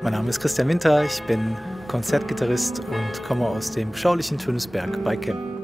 Mein Name ist Christian Winter, ich bin Konzertgitarrist und komme aus dem schaulichen Tönisberg bei Kempen.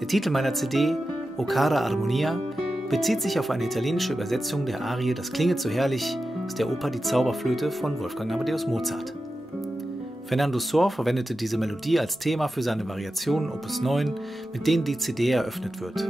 Der Titel meiner CD, Okara Armonia, bezieht sich auf eine italienische Übersetzung der Arie Das klinge so herrlich aus der Oper Die Zauberflöte von Wolfgang Amadeus Mozart. Fernando Sor verwendete diese Melodie als Thema für seine Variationen Opus 9, mit denen die CD eröffnet wird.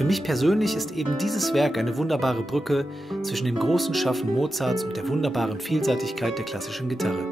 Für mich persönlich ist eben dieses Werk eine wunderbare Brücke zwischen dem großen Schaffen Mozarts und der wunderbaren Vielseitigkeit der klassischen Gitarre.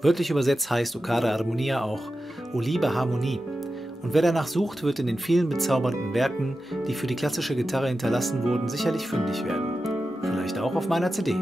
Wörtlich übersetzt heißt Okada Harmonia auch O liebe Harmonie. Und wer danach sucht, wird in den vielen bezaubernden Werken, die für die klassische Gitarre hinterlassen wurden, sicherlich fündig werden. Vielleicht auch auf meiner CD.